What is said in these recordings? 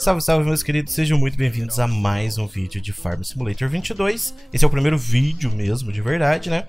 Salve, salve meus queridos, sejam muito bem-vindos a mais um vídeo de Farm Simulator 22 Esse é o primeiro vídeo mesmo, de verdade, né?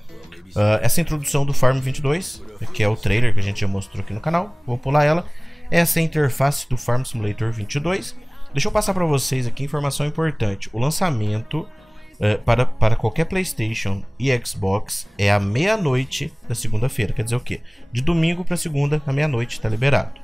Uh, essa introdução do Farm 22, que é o trailer que a gente já mostrou aqui no canal Vou pular ela. Essa é a interface do Farm Simulator 22 Deixa eu passar para vocês aqui informação importante. O lançamento uh, para, para qualquer Playstation e Xbox é à meia-noite da segunda-feira. Quer dizer o quê? De domingo para segunda, à meia-noite, tá liberado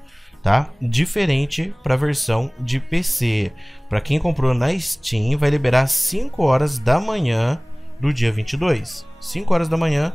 tá? Diferente para a versão de PC. Para quem comprou na Steam, vai liberar 5 horas da manhã do dia 22. 5 horas da manhã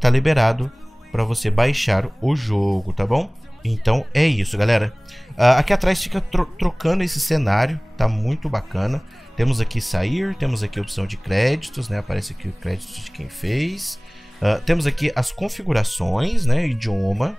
tá liberado para você baixar o jogo, tá bom? Então é isso, galera. Uh, aqui atrás fica tro trocando esse cenário, tá muito bacana. Temos aqui sair, temos aqui a opção de créditos, né? Aparece aqui o crédito de quem fez. Uh, temos aqui as configurações, né? Idioma,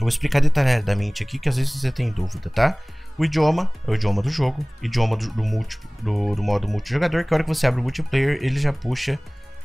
eu vou explicar detalhadamente aqui, que às vezes você tem dúvida, tá? O idioma é o idioma do jogo, idioma do, do, multi, do, do modo multijogador, que a hora que você abre o multiplayer, ele já puxa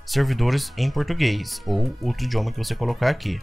servidores em português, ou outro idioma que você colocar aqui.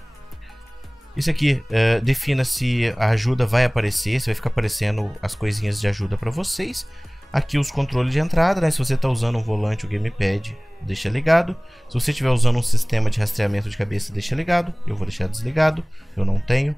Isso aqui uh, defina se a ajuda vai aparecer, se vai ficar aparecendo as coisinhas de ajuda para vocês. Aqui os controles de entrada, né? Se você está usando um volante ou gamepad, deixa ligado. Se você estiver usando um sistema de rastreamento de cabeça, deixa ligado. Eu vou deixar desligado, eu não tenho.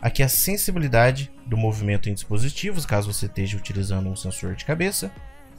Aqui a sensibilidade do movimento em dispositivos, caso você esteja utilizando um sensor de cabeça.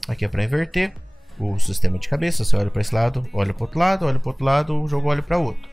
Aqui é para inverter o sistema de cabeça. Você olha para esse lado, olha para outro lado, olha para outro lado, o jogo olha para outro.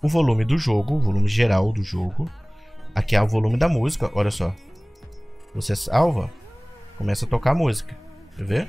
O volume do jogo, o volume geral do jogo. Aqui é o volume da música, olha só. Você salva, começa a tocar música. Quer ver?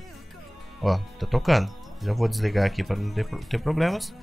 Ó, tá tocando. Já vou desligar aqui para não ter problemas.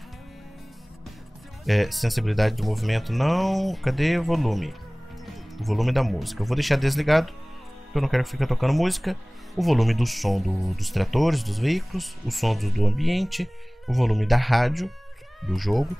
É, sensibilidade do movimento não. Cadê o volume? O volume da música. Eu vou deixar desligado, porque eu não quero que fique tocando música. O volume do som do, dos tratores, dos veículos, o som do, do ambiente, o volume da rádio do jogo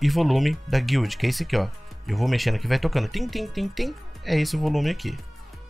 e volume da guild, que é esse aqui, ó. Eu vou mexendo aqui, vai tocando tim, tim, tim, tim. É esse volume aqui.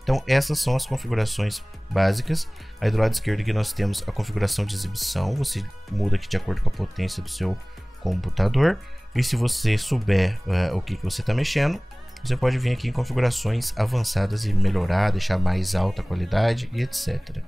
Então essas são as configurações básicas. Aí do lado esquerdo aqui nós temos a configuração de exibição. Você muda aqui de acordo com a potência do seu computador. E se você souber uh, o que, que você está mexendo, você pode vir aqui em configurações avançadas e melhorar, deixar mais alta a qualidade e etc.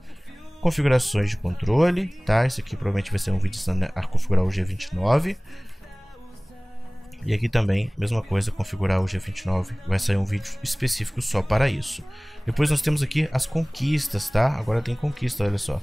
Configurações de controle, tá? Esse aqui provavelmente vai ser um vídeo a configurar o G29. E aqui também, mesma coisa, configurar o G29, vai sair um vídeo específico só para isso. Depois nós temos aqui as conquistas, tá? Agora tem conquista, olha só.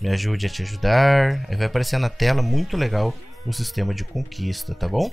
Me ajude a te ajudar. Aí vai aparecer na tela, muito legal, o sistema de conquista, tá bom?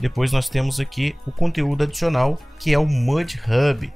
Depois nós temos aqui o conteúdo adicional, que é o Mud Hub.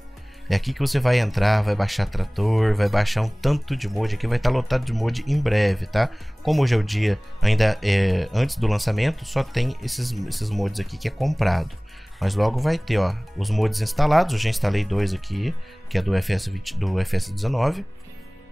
É aqui que você vai entrar, vai baixar trator, vai baixar um tanto de mod. Aqui vai estar lotado de mod em breve, tá? Como hoje é o dia ainda é, antes do lançamento, só tem esses, esses mods aqui que é comprado. Mas logo vai ter, ó, os mods instalados. Eu já instalei dois aqui, que é do FS20, do FS19. Uh,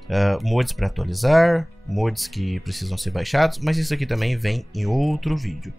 ah, mods para atualizar, mods que precisam ser baixados, mas isso aqui também vem em outro vídeo.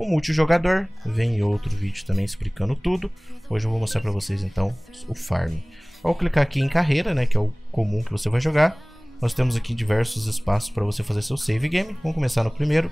O multijogador vem em outro vídeo também explicando tudo. Hoje eu vou mostrar para vocês então o farm. Ao clicar aqui em carreira, né, que é o comum que você vai jogar, nós temos aqui diversos espaços para você fazer seu save game. Vamos começar no primeiro.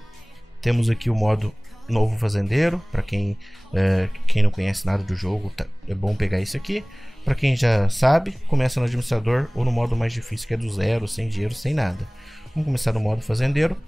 Temos aqui o modo novo fazendeiro, para quem, é, quem não conhece nada do jogo, tá, é bom pegar isso aqui. Para quem já sabe, começa no administrador ou no modo mais difícil, que é do zero, sem dinheiro, sem nada. Vamos começar no modo fazendeiro.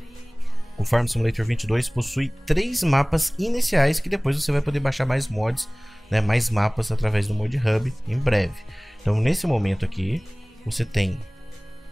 O Farm Simulator 22 possui três mapas iniciais que depois você vai poder baixar mais mods, né, mais mapas através do Mod Hub em breve. Então nesse momento aqui você tem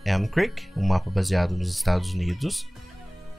Elm Creek, um mapa baseado nos Estados Unidos,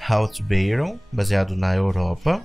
Hout Bayron, baseado na Europa,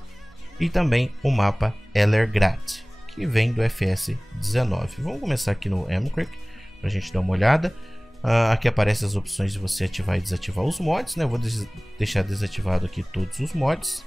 e também o mapa Ellergrat, que vem do FS19. Vamos começar aqui no Elm Creek para a gente dar uma olhada. Uh, aqui aparecem as opções de você ativar e desativar os mods, né? Eu vou des deixar desativado aqui todos os mods.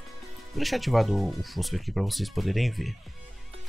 Vou deixar ativado o, o Fusca aqui para vocês poderem ver.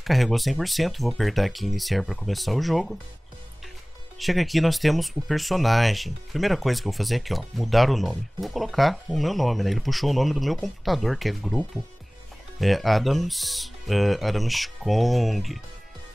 Carregou 100%, vou apertar aqui iniciar para começar o jogo. Chega aqui nós temos o personagem. Primeira coisa que eu vou fazer aqui, ó, mudar o nome. Vou colocar o meu nome, né? Ele puxou o nome do meu computador, que é grupo. É Adams, uh, Adams Kong.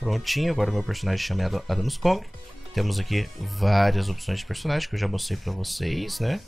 Prontinho, agora meu personagem chama Adams Kong. Temos aqui várias opções de personagem que eu já mostrei para vocês, né?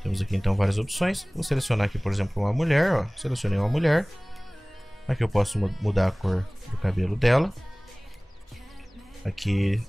Temos aqui então várias opções. Vou selecionar aqui, por exemplo, uma mulher, ó. Selecionei uma mulher. Aqui eu posso mudar a cor do cabelo dela. Aqui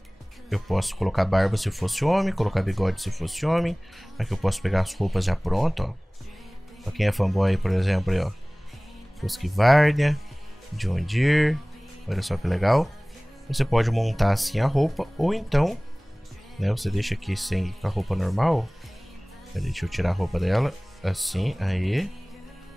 eu posso colocar barba se fosse homem, colocar bigode se fosse homem. Aqui eu posso pegar as roupas já prontas, ó. Pra quem é fanboy, por exemplo, aí, ó. Husqvarna, John Deere. Olha só que legal. Você pode montar assim a roupa, ou então, né, você deixa aqui sem a roupa normal. Deixa eu tirar a roupa dela. Assim, aí.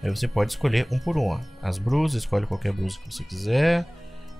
Aí você pode escolher um por um, ó. As blusas, escolhe qualquer blusa que você quiser.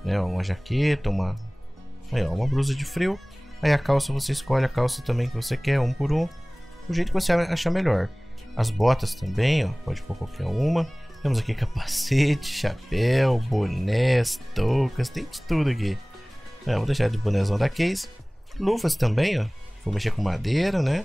Né, uma jaqueta, uma... Aí, ó, uma blusa de frio. Aí a calça, você escolhe a calça também que você quer, um por um. O jeito que você achar melhor. As botas também, ó, pode pôr qualquer uma. Temos aqui capacete, chapéu, bonés, toucas, tem de tudo aqui. É, vou deixar de bonézão da Case. Luvas também, ó. Vou mexer com madeira, né?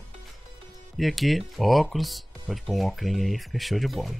E aqui, óculos. Pode pôr um óculos aí, fica show de bola.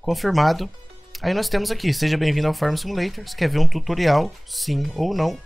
Confirmado. Aí nós temos aqui, seja bem-vindo ao Farm Simulator. Você quer ver um tutorial, sim ou não?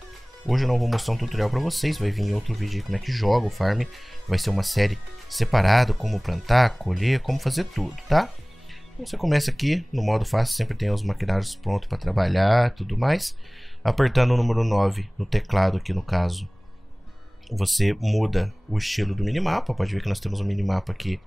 Hoje eu não vou mostrar um tutorial para vocês, vai vir em outro vídeo aí como é que joga o Farm. Vai ser uma série separada, como plantar, colher, como fazer tudo, tá? Então você começa aqui, no modo fácil, sempre tem os maquinários prontos para trabalhar tudo mais. Apertando o número 9 no teclado aqui no caso, você muda o estilo do minimapa. Pode ver que nós temos um minimapa que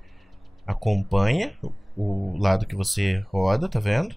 acompanha o lado que você roda, tá vendo?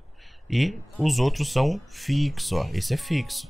E os outros são fixos, ó. Esse é fixo.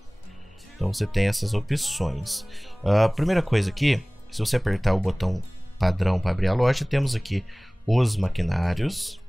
Então você tem essas opções. A primeira coisa aqui, se você apertar o botão padrão para abrir a loja, temos aqui os maquinários,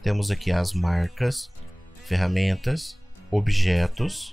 temos aqui as marcas, ferramentas, objetos,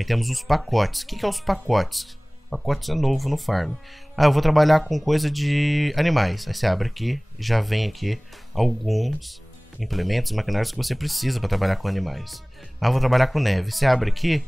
Aí temos os pacotes. O que, que é os pacotes? Pacotes é novo no farm. Ah, eu vou trabalhar com coisa de animais. Aí você abre aqui, já vem aqui alguns implementos, maquinários que você precisa para trabalhar com animais. Ah, eu vou trabalhar com neve. Você abre aqui,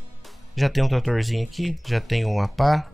já tem um tratorzinho aqui, já tem uma pá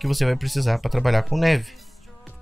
que você vai precisar para trabalhar com neve.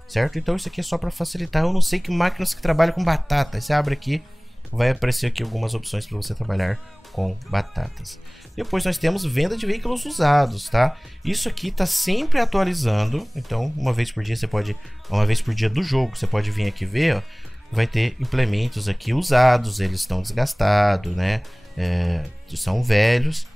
Certo? Então isso aqui é só para facilitar. Eu não sei que máquinas que trabalham com batata. Aí você abre aqui, vai aparecer aqui algumas opções para você trabalhar com batatas. Depois nós temos venda de veículos usados, tá? Isso aqui está sempre atualizando. Então, uma vez por dia você pode, uma vez por dia do jogo, você pode vir aqui ver, ó, vai ter implementos aqui usados, eles estão desgastados, né? É, são velhos.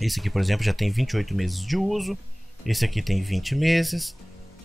Esse aqui, por exemplo, já tem 28 meses de uso. Esse aqui tem 20 meses.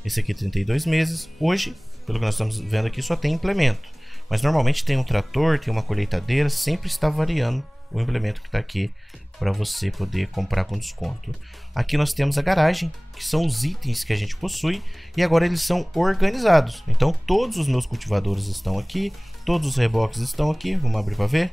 Esse aqui 32 meses. Hoje, pelo que nós estamos vendo aqui, só tem implemento. Mas normalmente tem um trator, tem uma colheitadeira, sempre está variando o implemento que está aqui para você poder comprar com desconto. Aqui nós temos a garagem, que são os itens que a gente possui e agora eles são organizados. Então todos os meus cultivadores estão aqui, todos os reboques estão aqui, vamos abrir para ver.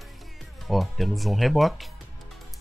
Ó, temos um reboque,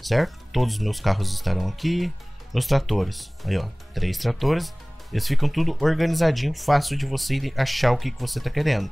certo? Todos os meus carros estarão aqui, meus tratores, aí ó, três tratores, eles ficam tudo organizadinho, fácil de você achar o que, que você está querendo.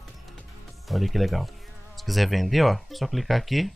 Olha que legal. Se quiser vender, ó, só clicar aqui,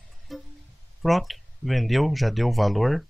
Pronto, vendeu, já deu o valor.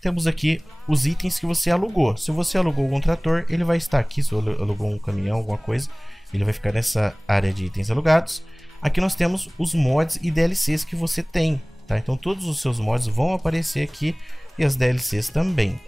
Temos aqui os itens que você alugou. Se você alugou algum trator, ele vai estar aqui. Se alugou um caminhão, alguma coisa, ele vai ficar nessa área de itens alugados. Aqui nós temos os mods e DLCs que você tem. Tá? Então todos os seus mods vão aparecer aqui e as DLCs também.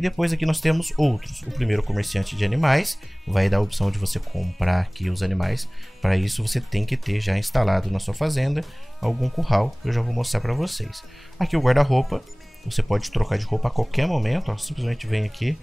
E depois aqui nós temos outros. O primeiro comerciante de animais vai dar a opção de você comprar aqui os animais. Para isso você tem que ter já instalado na sua fazenda algum curral. Eu já vou mostrar para vocês. Aqui o guarda-roupa. Você pode trocar de roupa a qualquer momento. Ó, simplesmente vem aqui.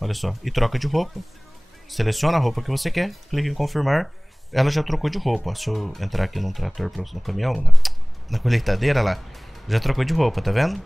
Olha só. E troca de roupa. Seleciona a roupa que você quer. Clica em confirmar. Ela já trocou de roupa. Se eu entrar aqui num trator, no caminhão, na, na colheitadeira lá. Já trocou de roupa, tá vendo?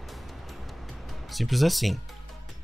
Simples assim.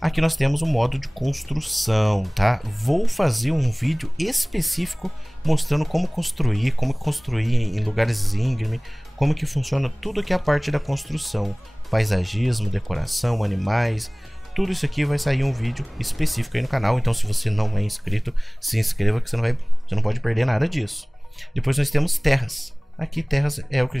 Aqui nós temos o modo de construção, tá? Vou fazer um vídeo específico mostrando como construir, como construir em lugares íngreme, como que funciona tudo que é a parte da construção, paisagismo, decoração, animais, tudo isso aqui vai sair um vídeo específico aí no canal, então se você não é inscrito, se inscreva que você não vai, você não pode perder nada disso. Depois nós temos terras. Aqui terras é o que a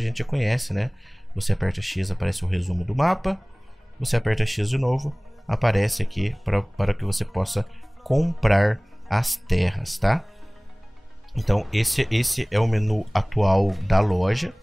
gente já conhece, né? Você aperta X, aparece o resumo do mapa. Você aperta X de novo, aparece aqui para que você possa comprar as terras, tá? Então esse, esse é o menu atual da loja.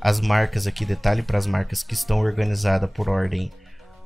As marcas aqui, detalhe para as marcas que estão organizadas por ordem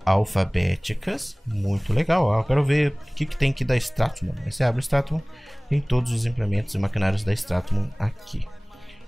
alfabéticas. Muito legal. Eu quero ver o que, que tem aqui da Stratman. Aí você abre o Stratman, tem todos os implementos e maquinários da Stratman aqui.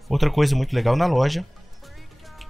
Outra coisa muito legal na loja,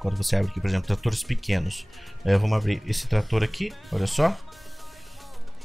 quando você abre aqui, por exemplo, tratores pequenos. É, vamos abrir esse trator aqui, olha só.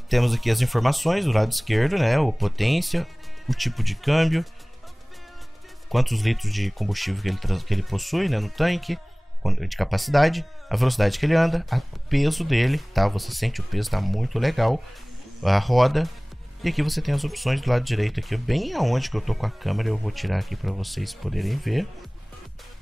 temos aqui as informações do lado esquerdo, né? O potência, o tipo de câmbio, quantos litros de combustível que ele, que ele possui né, no tanque, de capacidade, a velocidade que ele anda, o peso dele, tá? Você sente o peso, tá muito legal. A roda. E aqui você tem as opções do lado direito aqui, bem aonde que eu tô com a câmera, eu vou tirar aqui para vocês poderem ver.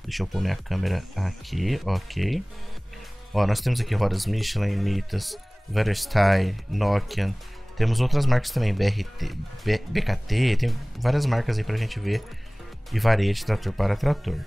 Deixa eu pôr minha câmera aqui, ok. Ó, nós temos aqui rodas Michelin, Mitas, Verstein, Nokian. Temos outras marcas também, BRT, B, BKT, tem várias marcas aí pra gente ver. E varia de trator para trator.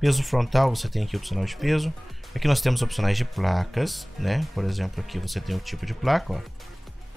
Peso frontal, você tem aqui opcional de peso. Aqui nós temos opcionais de placas, né? Por exemplo, aqui você tem o tipo de placa, ó.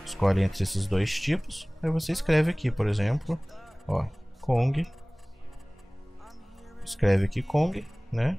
Escolhe entre esses dois tipos. Aí você escreve aqui, por exemplo, ó, Kong. Escreve aqui Kong, né?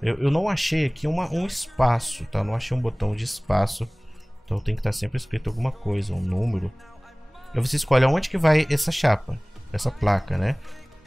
Eu, eu não achei aqui uma, um espaço, tá? Não achei um botão de espaço. Então tem que estar sempre escrito alguma coisa, um número. E você escolhe aonde que vai essa chapa, essa placa, né?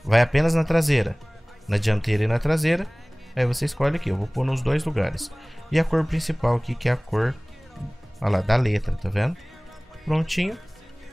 Vai apenas na traseira, na dianteira e na traseira. Aí você escolhe aqui, eu vou pôr nos dois lugares. E a cor principal aqui, que é a cor olha lá, da letra, tá vendo? Prontinho.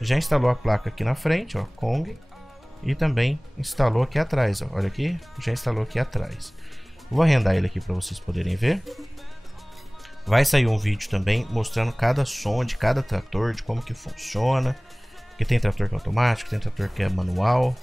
Já instalou a placa aqui na frente, ó, Kong. E também instalou aqui atrás, ó. Olha aqui, já instalou aqui atrás. Vou arrendar ele aqui para vocês poderem ver. Vai sair um vídeo também mostrando cada som de cada trator, de como que funciona. Que tem trator que é automático, tem trator que é manual.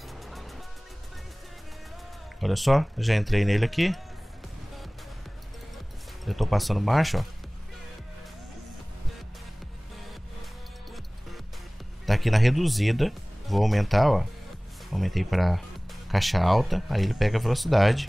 Olha só, já entrei nele aqui. Eu tô passando marcha, ó. Tá aqui na reduzida. Vou aumentar, ó. Aumentei para caixa alta. Aí ele pega a velocidade.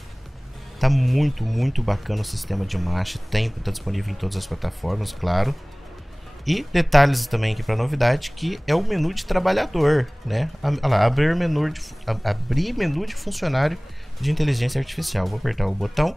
Tá muito, muito bacana o sistema de marcha. Tempo tá disponível em todas as plataformas, claro. E detalhes também aqui para novidade, que é o menu de trabalhador, né? Olha lá, abrir menu de, abrir menu de funcionário de inteligência artificial. Vou apertar o botão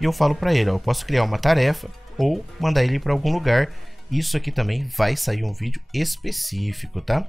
e eu falo para ele, ó, eu posso criar uma tarefa ou mandar ele para algum lugar. Isso aqui também vai sair um vídeo específico, tá?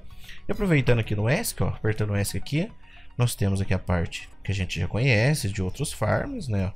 E aproveitando aqui no ESC, ó, apertando o ESC aqui, nós temos aqui a parte que a gente já conhece de outros farms, né?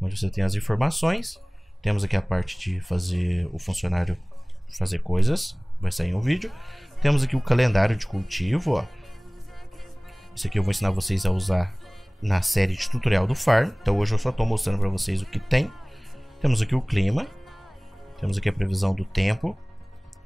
Onde você tem as informações. Temos aqui a parte de fazer o funcionário fazer coisas. Vai sair um vídeo. Temos aqui o calendário de cultivo, ó. Isso aqui eu vou ensinar vocês a usar na série de tutorial do Farm. Então hoje eu só estou mostrando para vocês o que tem. Temos aqui o clima. Temos aqui a previsão do tempo.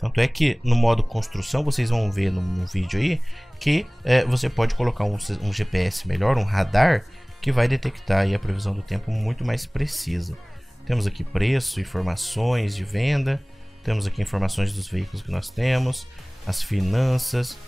Tanto é que no modo construção, vocês vão ver no, no vídeo aí, que é, você pode colocar um, um, GPS melhor, um radar, que vai detectar a previsão do tempo muito mais precisa. Temos aqui preço, informações de venda, temos aqui informações dos veículos que nós temos, as finanças,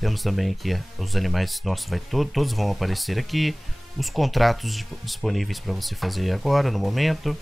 temos também aqui os animais, nossa, vai todo, todos vão aparecer aqui. Os contratos disponíveis para você fazer agora, no momento.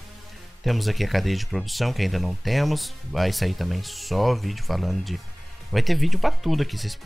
Temos aqui a cadeia de produção, que ainda não temos. Vai sair também só vídeo falando de... Vai ter vídeo para tudo aqui. Vocês,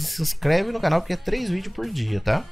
se inscrevem no canal, porque é 3 vídeos por dia, tá?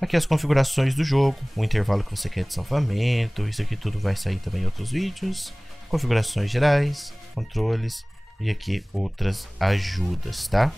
Aqui as configurações do jogo, o intervalo que você quer de salvamento. Isso aqui tudo vai sair também em outros vídeos. Configurações gerais, controles e aqui outras ajudas, tá?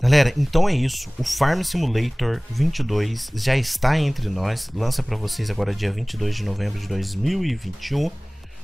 Galera, então é isso. O Farm Simulator 22 já está entre nós. Lança para vocês agora dia 22 de novembro de 2021.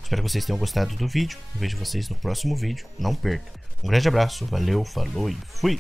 Espero que vocês tenham gostado do vídeo. Eu vejo vocês no próximo vídeo. Não perca. Um grande abraço, valeu, falou e fui!